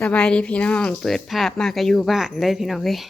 สบายดีพี่น้อง เปิดภาพมาก็อยู่บ้านเลยพี่น้องเอ้ย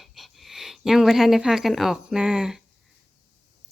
ยังบ่ทันได้พากันออกหน้า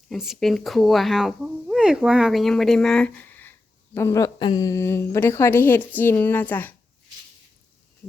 อันสิเป็นครัวเฮาโอ้ยครัวเฮาก็ยังบ่ได้มาบำรุงอันบ่ได้ค่อยได้เฮ็ดกินเนาะจ้ะ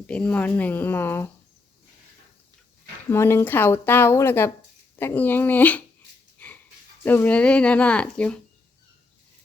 เป็นหมอหนึ่งหมอหมอหนึ่งเข้าเต้าแล้วก็ตักยังแหน่รูปเลยได้นานาดอยู่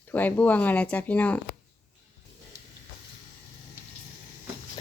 ถ้วยบวงอะไรจ้ะพี่น้อง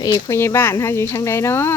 พระเอกคนใหญ่บ้านฮะอยู่ทางใดเนาะ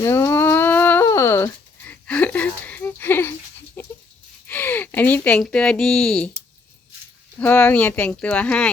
โน้อันนี้แต่งตัวดีเพราะว่าเมียแต่งตัวให้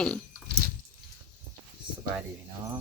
สบายดีพี่น้อง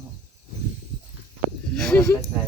แล้วว่าไปใส่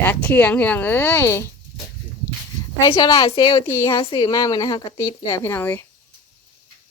จากเครื่องพี่น้องเอ้ยไพโซลาร์เซลล์ทีเขาซื้อมาเหมือนนะเขากระติดแล้วพี่น้องเอ้ย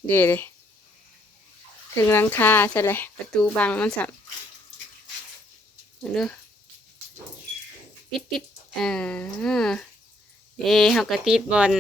เดี๋ยวเลย ถึงหลังคาใช่เลยประตูบังมันสับมาดูปิดปิดเออเด้เขากระติดบอล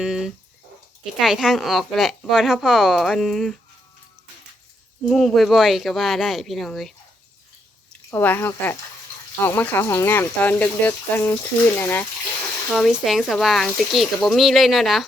ใกล้ๆทางออกแหละบอลเขาพออันงูบ่อยๆ ก็ว่าได้พี่น้องเอ้ยเพราะว่าเขาก็ออกมาเขาห้องน้ำตอนดึกๆตอนกลางคืนนะนะพอมีแสงสว่างตะกี้กับบ่มีเลยเนาะเด้อ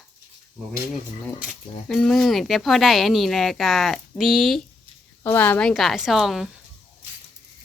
หมูวิ่งนี่ผมไม่เลยมันมืดแต่พอได้อันนี้แหละก็ดี เพราะว่ามันกะส่อง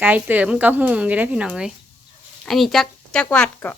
ไกลเติมมันก็หุ่งอยู่ได้พี่น้องเลยอันนี้จักจักวัดก็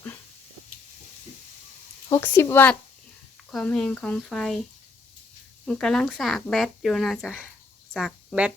หกสิบวัตต์ ความแรงของไฟ มันกำลังสากแบตอยู่นะจ๊ะสากแบต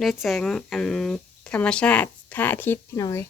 ด้วยแสงอันธรรมชาติพระอาทิตย์พี่น้องเลย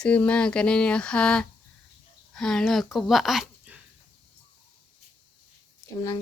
ซื้อมากันในราคาห้าร้อยกว่าบาทกำลัง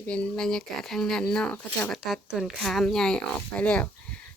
จะเป็นบรรยากาศทางนั้นเนาะเขาเจ้าก็ตัดต้นขามใหญ่ออกไปแล้ว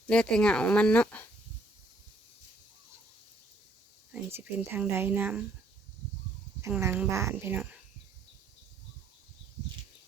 เลือดแต่เหงามันเนาะอันนี้จะเป็นทางใดน้ำทางหลังบ้านพี่น้อง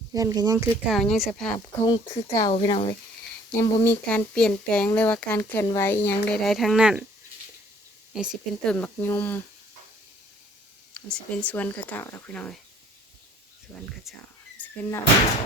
เพื่อนก็ยังคือเก่ายังสภาพคงคือเก่าพี่น้องเลยยังบ่มีการเปลี่ยนแปลงเลยว่าการเคลื่อนไหวยังใดๆทั้งนั้นอันี่สิเป็นต้นบักยุมนี่สิเป็นสวนกระเจ้าแล้วพี่น้องเอ้ยสวนกระเจ้า สิเป็นเหล่าเขา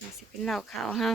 นี่สิเป็นเหล่าเขาเฮา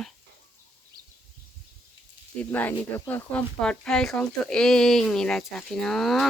ติดใบนี่ก็เพื่อความปลอดภัยของตัวเองนี่แหละจ้ะพี่น้อง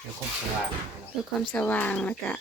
เดี๋ยวคงสว่างพี่น้องเพื่อความสว่างแล้วก็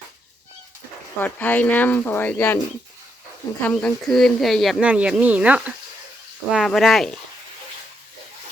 ปลอดภัยน้ำเพราะว่ายันกลางค่ำกลางคืนเธอเหยียบนั่นเหยียบนี่เนาะก็ว่าบ่ได้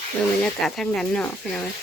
เรื่องบรรยากาศทางนั้นเนาะพี่น้องเอ้ย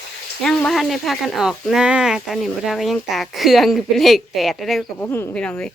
ยังบ้านได้พากันออกหน้า ตอนนี้บ่ได้ก็ยังตากเครื่องอยู่เป็นเลขแปดได้กับพ่อหงพี่น้องเลย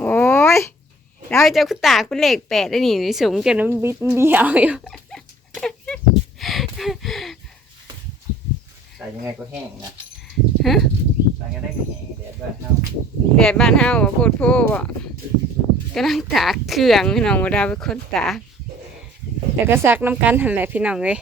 โอ้ยเราจะคือตากเป็นเลขแปดได้นี่สูงจนน้ำบิดเดียวอยู่ใส่ยังไงก็แห้งนะฮะใส่ยังไงก็แห้งแดดบ้านเฮาแดดบ้านเฮาอะโพดโพบ่กำลังตากเครื่องพี่น้องบ่ได้เป็นคนตากแล้วก็ซักน้ำกันหันแหละพี่น้องเลย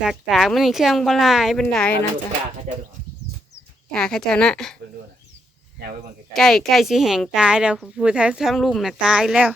ซักตากมันนี่เครื่องบ่หลายเป็นไดเอานะลูกจ๊ะกาเขาจะดูอยากเขาเจ้านะ ใกล้ใกล้สิแหงตายแล้วผู้ทั้งทั้งลุ่มน่ะตายแล้ว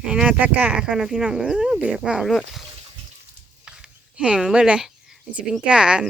ให้หน้าตะกร้าเขานะพี่น้องเออเบียกว่าเอารถแหงเบิดเลยจะเป็นการ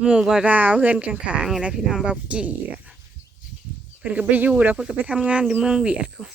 หมู่บ่ราวเพื่อนข้างๆไงแหละพี่น้องเบากี่อะเพิ่อนก็ไปอยู่แล้วเพิ่อนก็ไปทำงานอยู่เมืองเวียดพู้น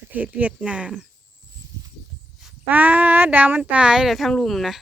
ประเทศเวียดนามป้าดาวมันตายเลยทั้งลุ่มนะ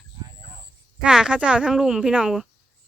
กล้าข้าเจ้าทั้งลุ่มพี่น้อง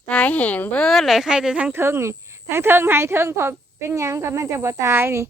ตายแหงเบิดเลยใครแต่ทั้งเทิงนี่ทั้งเทิงให้เทิงพอ เป็นยังก็มันจะบ่ตายนี่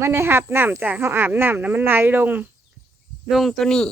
มันได้หับน้ำจากเขาอาบน้ำแล้วมันไหลลง ลงตัวนี้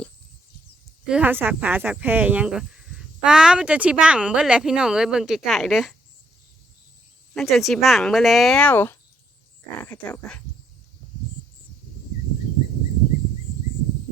คือเขาสักผาสักแพรยังก็ป้ามันจะชีบังเบิดแล้วพี่น้องเอ้ยเบิ่งไกลๆเด้อมันจะชีบังเบิดแล้วกาข้าเจ้ากะ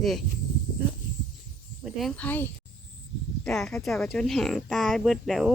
เด้เบิดแดงไพ่กาข้าเจ้าก็จนแหงตายเบิดแล้ว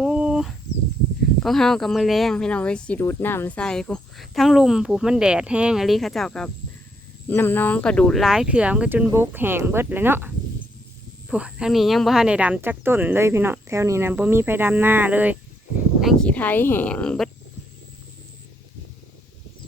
ก็เฮากับมือแรงพี่น้องไว้สิดูดน้ำใส่พวกทั้งลุมผูกมันแดดแห้งอะไรเขาเจ้ากับน้ำน้องก็ดูดร้ายเถื่อมนก็จนบกแห้งเบิดเลยเนาะพวกทางนี้ยังบ่ทันได้ดำจักต้นเลยพี่น้องแถวนี้นะบ่มีไฟดำหน้าเลยยังขี้ไทยแห้งเบิด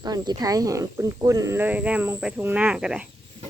ต้นขี้ไทยแห้งกุ้นๆเลยแลมลงไปทุ่งหน้าก็ได้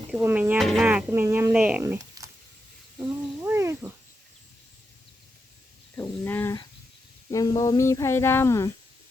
คือบ่แม่ย่ำหน้าคือแม่ย่ำแรงนี่โอ้ยพวกทุ่งหน้า ยังโบมีไผด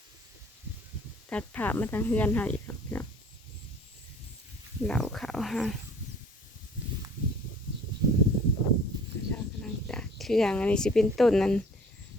ำตัดภามาทางเฮือนให้อีกครับพี่น้องเหล่าขาวฮะเรากำลังตากแขเครื่องอันนี้สิเป็นต้นนั้น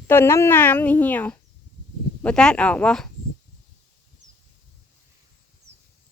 ต้นน้ำน้ำนี่เหี่ยวบตัดออกบ่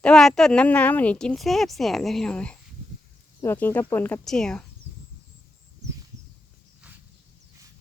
แต่ว่าต้นน้ำน้ำอันนี้กินแซ่บแซ่บเลยพี่น้องเลยหรือว่ากินกับปนกับเจียว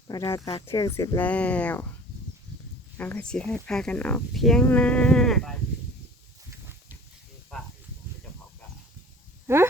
พอเราตักเครื่องเสร็จแล้ว เราก็สิให้พากันออกเที่ยงหน้าเผากาฮะ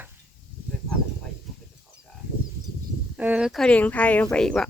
เออเขาเรียงไพ่ลงไปอีกบ่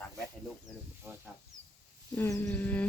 ต่างแบตให้ลูกให้ลูกโทรศัพท์อืม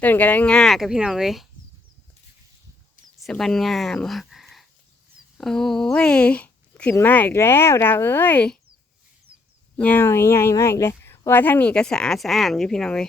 ต้นก็ได้ง่ากับพี่น้องเลยสบันงามบ่โอ้ย ขึ้นมาอีกแล้วดาวเอ้ยเงาใหญ่มากอีกเลยว่าทางนี้ก็สะอาดสะอาดอยู่พี่น้องเลย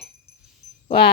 ว่า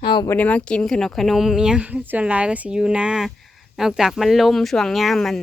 เฮาบ่ได้มากินขนมขนมอิหยังส่วนหลายก็สิอยู่หน้านอกจากมันลมช่วงยามมัน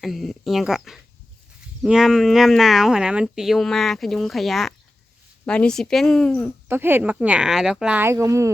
อันอิหยังก็ยามยามหนาวหั่นนะมันปลิวมาขยุงขยะบานี้สิเป็นประเภทมักหยาดอกลายก็มู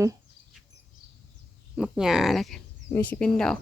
มักหยาแล้วกันนี่สิเป็นดอก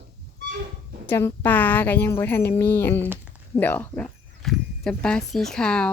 จำปาก็ยังบ่ทันได้มีอันดอกดอกจำปาสีขาว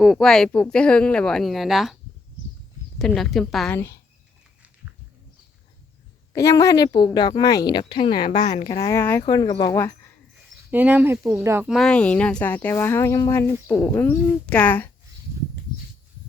ปลูกไว้ปลูกจะเฮงเลยบ่นี่นะดาต้นดอกจำปานี่ก็ยังบ่ได้ปลูกดอกไม้ดอกทางหนาบ้านก็ได้หลายคนก็บอกว่าแนะนำให้ปลูกดอกไม้นะจ๊ะแต่ว่าเฮายังบ่ทันได้ปลูกกะ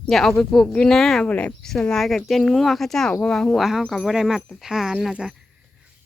อย่าเอาไปปลูกอยู่หน้าบ่แหละส่วนหลายก็เจนงัวเขาเจ้าเพราะว่าหัวเฮาก็บ่ได้มาตรฐานนะจ๊ะ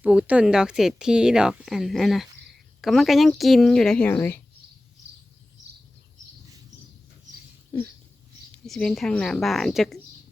ปลูกต้นดอกเศรษฐีดอกอันนั้นน่ะก็มันก็ยังกินอยู่ได้เพียงเลยอืม นี่สิเป็นทางหน้าบ้านจะ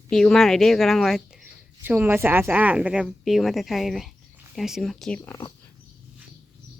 ปิวมาหลายเด้กำลังว่าชมว่าสะอาดสะอาดไปแล้วปิวมาแต่ไทยเลยเดี๋ยวสิมาเก็บออก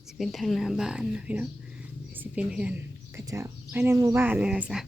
สิเป็นทางหน้าบ้านนะพี่น้องสิเป็นเฮือนกระเจ้าภายในหมู่บ้านนี่แหละจ้ะ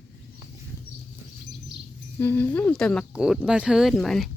ต้นมะกรูดบะเทินมาเนี่ย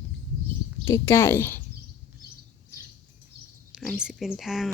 ใกล้ๆอันสิเป็นทาง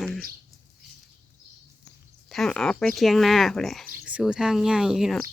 ทางออกไปเทียงนาพอแหละ สู่ทางใหญ่พี่น้อง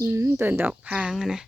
อืมต้นดอกพางอะนะ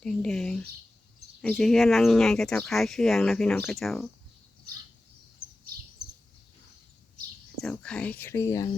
แดงๆอันสิเฮือนหลังใหญ่ๆกระเจ้าคล้ายเครื่องนะพี่น้องกระเจ้า เจ้าขายเครื่อง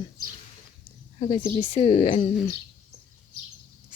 เขาก็จะไปซื้ออัน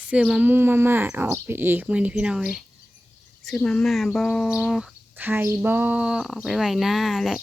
ซื้อมามุ่งมาม่าเอาออกไปอีกมือนี่พี่น้องเลยซื้อมาม่าบอไข่บอออกไปไวหน้าแหละ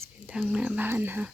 จะเป็นทางหน้าบ้านฮะ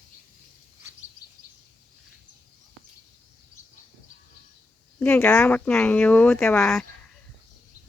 เรื่องกระล่างบักไงอยู่แต่ว่า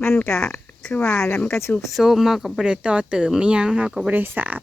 มันกะคือว่าแล้วมันก็สุกโซ่มเฮากับบริต่อเติมอิหยังเฮากับบริสาบ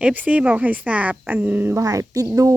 เอฟซีบอกให้สาบอันบ่ให้ปิดดู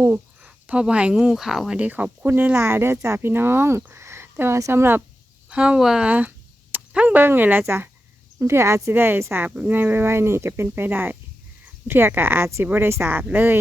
พอบ่ให้งูเขาให้ได้ขอบคุณในลายเด้อจ้าพี่น้อง แต่ว่าสำหรับเฮาว่าพังเบิ่งนี่แหละจ้ะเทื่ออาจสิได้สาบในไว้ๆนี่ก็เป็นไปได้เทื่อก็อาจสิบ่ได้สาบเลย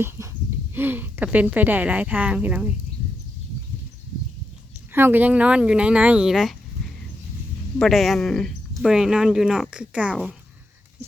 ก็เป็นไปได้หลายทางพี่น้อง เฮาก็ยังนอนอยู่ในในๆเลยบ่ได้อันบ่ได้นอนอยู่นอกคือเก่า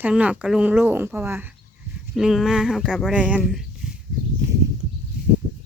ทางนอกก็โล่งเพราะว่าหนึ่งมาเฮากับบ่ได้อัน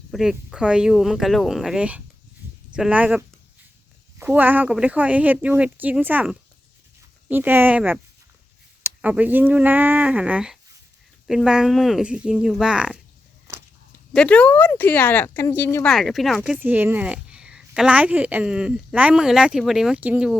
บ่ได้คอยอยู่มันก็โล่งอะเด้ส่วนหลายกับครัวเฮาก็บ่ได้คอยเฮ็ดอยู่เฮ็ดกินซ้ำมีแต่แบบเอาไปกินอยู่หน้าหนะเป็นบางมือสิกินอยู่บ้านเดือดร้อนเถื่อแล้วกันกินอยู่บ้านกับพี่น้องคือสิเห็นนั่นแหละ ก็หลายถืออันหลายมือแล้วที่บ่ได้มากินอยู่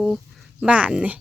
บ้านนี่ย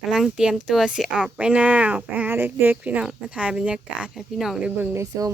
กำลังเตรียมตัวสิออกไปหน้าออกไปหาเด็กๆพี่น้องมาถ่ายบรรยากาศให้พี่น้องได้เบิ่งได้ชม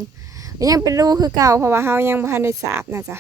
ยังเป็นลูกคือเก่าเพราะว่าเฮายังบ่ทันได้สาบนะจ๊ะ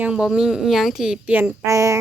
ยังบ่มียังที่เปลี่ยนแปลง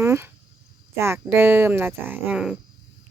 จากเดิมนะจ๊ะยัง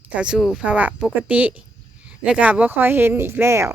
เข้าสู่ภาวะปกติ แล้วก็บ่ค่อยเห็นอีกแล้ว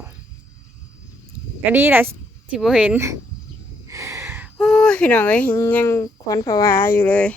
ก็ดีแหละที่บ่เห็น โอ้ยพี่น้องเอ้ยยังควนภาวะอยู่เลย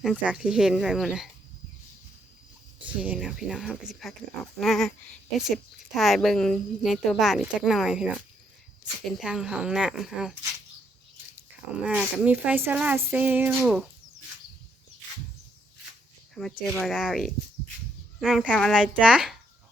หลังจากที่เห็นไปหมดนะโอเคเนาะพี่น้องเราก็จะพากันออกหน้าได้เสร็จถ่ายเบิ่งในตัวบ้านอีกจักหน่อยพี่น้องจะเป็นทางห้องน้ำเฮาเข้ามาก็มีไฟโซลาร์เซลล์เข้ามาเจอบอดาวอีก นั่งทำอะไรจ๊ะ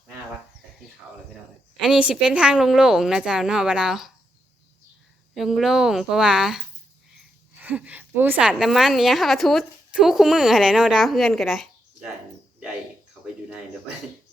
หน้าวะแต่ที่เขาเลยไม่ต้องเลยอันนี้สิเป็นทางโล่งๆนะจ๊ะเนาะบอดาว โล่งๆเพราะว่าปูสัตว์น้ำมันเนี่ยเขาก็ทุทุคู่มืออะไรเนาะดาวเพื่อนก็ได้ใหญ่ใหญ่เขาไปอยู่ในเดี๋ยวไป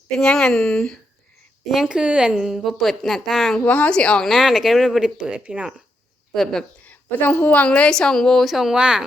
เป็นยังอันยังคืออันบ่เปิดหน้าต่างเพราะว่าเฮาสิออกหน้าแล้วก็เลยบ่ได้เปิดพี่น้องเปิดแบบบ่ต้องห่วงเลยช่องโหว่ช่องว่าง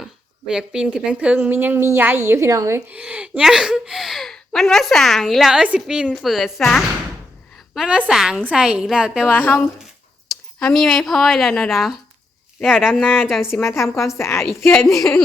บ่อยากปีนขึ้นทางเทิงมียังมีใยอยู่พี่น้องเอ้ยยังมันว่าสร้างอีกแล้วเออสิปีนเปิดซะมันว่าสร้างใส่อีกแล้ว แต่ว่าเฮา เฮามีไม้พลอยแล้วเนาะดาวแล้วดำหน้าจังสิมาทำความสะอาดอีกเทื่อหนึง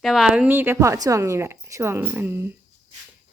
แต่ว่ามันมีแต่เพาะช่วงนี้แหละ ช่วงอัน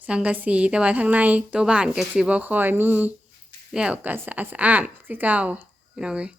สังกะสีแต่ว่าทางในตัวบ้านก็สิบ่ค่อยมีแล้วก็สะอาดสะอาดคือเก่าพี่น้องเอ้ย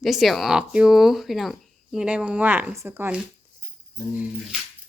เดี๋ยวเสียงออกอยู่พี่น้องมือได้ว่างๆซะก่อนมัน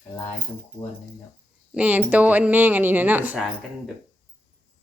กลายสมควรเลยเนาะแม่นโตอันแม่งอันนี้นะเนาะสร้างกันแบบ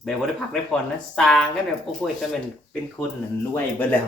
แบบว่าได้พักได้ผ่อนนะสร้างกันแบบโอ้โหก็เป็นเป็นคนนั่นรวยเบิดแล้ว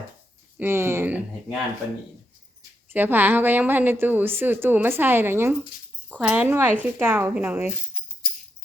แม่นอันเหตุงานปานนี้เสื้อผ้าเขาก็ยังบ่ทันได้ตู้ซื้อตู้มาใส่แล้วยังแขวนไว้คือเก่าพี่น้องเอ้ย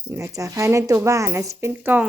นี่ล่ะจ้ะภายในตัวบ้านน่ะสิเป็นกล่อง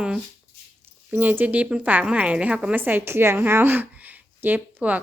ผู้ใหญ่ใจะดีเป็นฝากมาให้แล้วเฮาก็มาใส่เครื่องเฮาเก็บพวก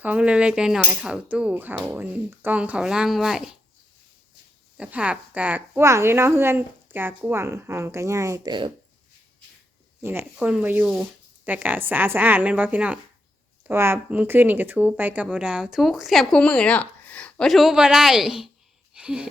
ของเล็กๆน้อยๆเขาตู้เขาอันกล้องเขาล่างไว้สภาพกะกว้างเลยเนาะเพื่อนกะกว้างห้องกะใหญ่เติบ นี่แหละ คนมาอยู่ แต่กะสะอาดสะอาดแม่นบ่พี่น้องเพราะว่ามื้อคืนนี่ก็ทูไปกับบ่ดาว ทุกแทบคู่มือเนาะว่าทูบ่ได้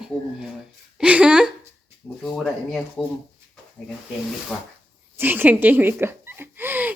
คุมใช่ไหมบุทูได้เมียคุมใส่กางเกงดีกว่าใส่กางเกงดีกว่า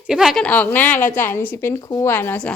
สิพากันออกหน้าแล้วจ้ะนี่สิเป็นครัวเนาะจ้ะ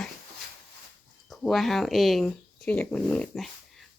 ครัวเฮาเองคืออยากมืดๆนะ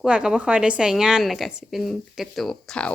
ครัวก็บ่ค่อยได้ใส่งานนะก็สิเป็นกระตุกเขา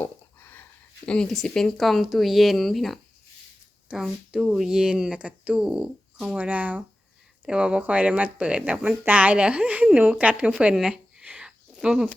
อันนี้ก็สิเป็นกล่องตู้เย็นพี่น้องกล่ องตู้เย็นแล้วก็ตู้ของวดาวแต่ว่าบ่ค่อยได้มาเปิดดอกมันตายแล้ว หนูกัดของเพิ่นนะ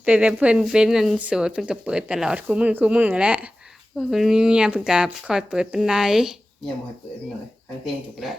แต่แต่เพิ่นเป็นอันโสดเพิ่นก็เปิดตลอดคู่มือคู่มือแหล้วเพิ่นมีเมียเพิ่นก็คอยเปิดปานใดเมียบ่ให้เปิดหน่อยทางเพลงจบแล้ว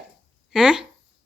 ฮะ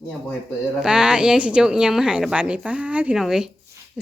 เมียบ่ให้เปิดแล้วป้ายังสิจกยังมาใหายระบาดนี่ป้าพี่น้องเอ้ย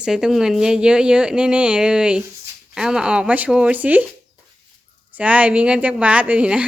ใส่ต้องเงินเยอะๆเยอะแน่ๆเลยเอามาออกมาโชว์สิใช่มีเงินจักบาทเลยนี่นะ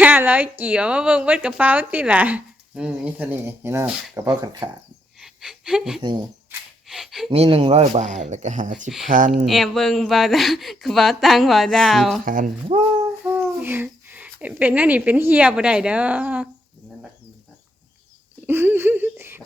ห้าร้อยกี่ยวมาเบิ่งเบิดกระเป๋าติล่ะ อืมนี่เท่านี้เห็นไหมกระเป๋าขาดขาดๆนี่เท่านี้มีหนึ่งร้อยบาทแล้วก็หาสิบพันแอบเบิ่งเบาดาวกระเป๋าตังค์เบาดาว สิบพันเป็นนั่นนี่เป็นเฮียบ่ได้เด้อนั่นแหละคือบัตร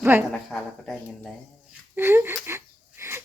บัตรธนาคารเราก็ได้เงินแล้ว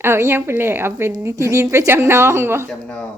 เอาอิหยังไปแลกเอาเป็นที่ดินไปจำนองบ่จำนอง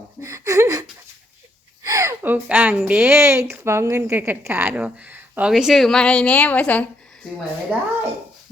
อุกอ่างเด้กระเป๋าเงินก็ขาดขาดบ่ออกไปซื้อมาให้แน่ว่าซั่นซื้อมาไม่ได้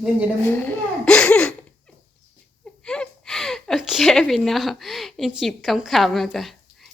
เงินอยู่ในมือโอเคพี่น้องเป็นคลิปคำๆนะจ๊ะ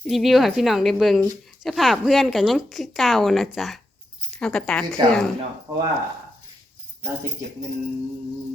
รีวิวให้พี่น้องได้เบิ่งสภาพเพื่อนกันยังคือเก่านะจ๊ะเฮาก็ตากเครื่องเนาะเพราะว่าเราจะเก็บเงิน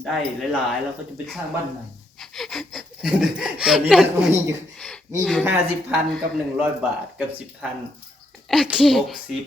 ได้หลายๆเราก็จะไปสร้างบ้านใหม่ตอนนี้เราก็มีอยู่มีอยู่ห้าสิบพันกับหนึ่งร้อยบาทกับสิบพัน โอเคหกสิบ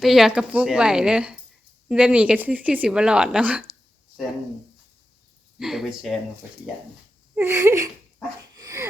ไปหยอดกระปุกไว้เด้อเดือนนี้ก็คือคือสิบ่รอดแล้วเซนมีแต่ไปแชร์มันก็สิยัน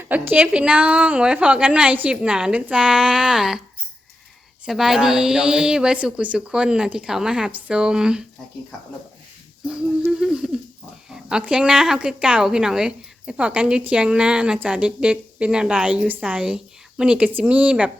โอเคพี่น้อง ไว้พอกันใหม่คลิปหน้าเด้อจ้า สบายดีเบิดสุขุสุขคนนะที่เขามาหับชมหากินข้าวแล้วบ่หอดหอดออกเที่ยงหน้าเฮาคือเก่าพี่น้องเอ้ยไปพอกันอยู่เที่ยงหน้านะจ๊ะเด็กๆเป็นอะไรอยู่ใสมื้อนี้ก็สิมีแบบ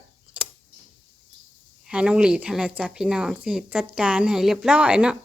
หาน้องหลีดหั่นแหละจ้ะพี่น้องสิจัดการให้เรียบร้อยเนาะ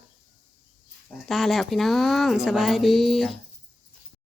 ตาแล้วพี่น้องสบายดีกัน